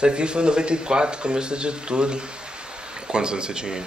Isso aqui foi em 94, começo de tudo. Quantos anos você tinha?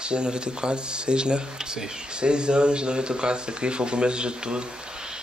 Tinha 94, 6, né? Seis. 6 anos, 94, isso aqui foi o começo de tudo.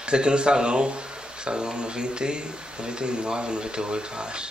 Isso aqui no salão, salão 90, e- 99, 98, eu acho.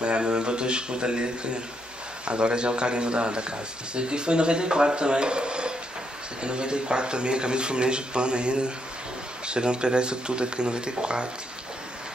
Mas minha mãe botou escuta ali que agora já é o carimbo da, da casa. Isso aqui foi em 94 também. Isso aqui em 94 também, camisa do Fluminense de pano ainda. Chegamos a pegar isso tudo aqui em 94.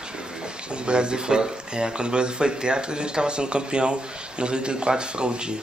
Deixa eu ver aqui. Quando o Brasil foi, 94. é, quando o Brasil foi tetra, a gente estava sendo campeão em 94 fraldinho.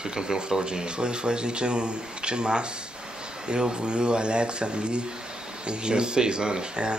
Foi campeão fraldinho. Foi, foi, a gente tinha um time massa. Eu, Will, Alex, Ami, Tinha Henrique. seis anos. É,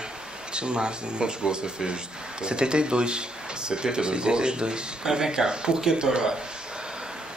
time massa. Né? Quantos gols você fez? 72. 72 gols? 72. Mas vem cá, por que Toró?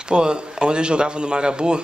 Pô, onde eu jogava no Marabu,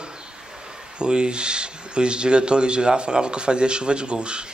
os, os diretores de lá falavam que eu fazia chuva de gols.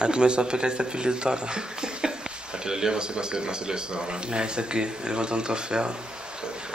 Aí começou a pegar esse apelido Toró. Aquele ali é você na seleção, né? É, esse aqui, ele botou um troféu.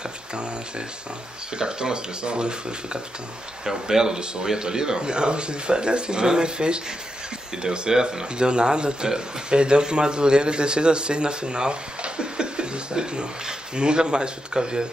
Capitão na seleção. Você foi capitão da seleção? Fui, fui, fui capitão. É o Belo do Soweto ali, não? Não, você faz assim, minha mãe fez. E deu certo, né? Deu nada. É. Perdemos pro Madureira 16 a 6 na final. Não deu certo não. Nunca mais fui do Caveira.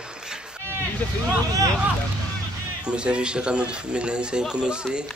Comecei a vestir a camisa do Fluminense, aí comecei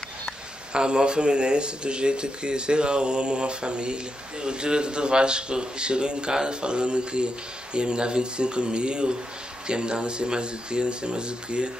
amar o Fluminense do jeito que, sei lá, eu amo uma família. O diretor do Vasco chegou em casa falando que ia me dar 25 mil, que ia me dar não sei mais o que, não sei mais o que.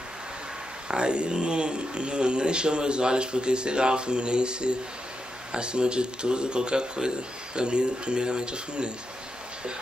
Aí não, não, nem encheu meus olhos, porque sei lá, o Fluminense, acima de tudo, qualquer coisa, pra mim, primeiramente é o Fluminense.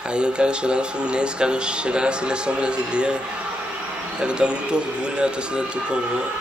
Aí eu quero chegar no Fluminense, quero chegar na seleção brasileira, quero dar muito orgulho à torcida tricolor,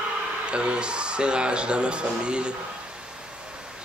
quero, sei lá, ajudar minha família,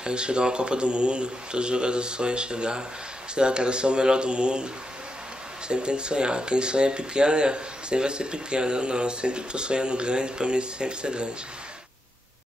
quero chegar uma Copa do Mundo, todos os jogadores sonham chegar, sei lá, quero ser o melhor do mundo. Sempre tem que sonhar. Quem sonha pequeno, né, sempre vai ser pequeno. Eu não, eu sempre tô sonhando grande, pra mim sempre ser grande.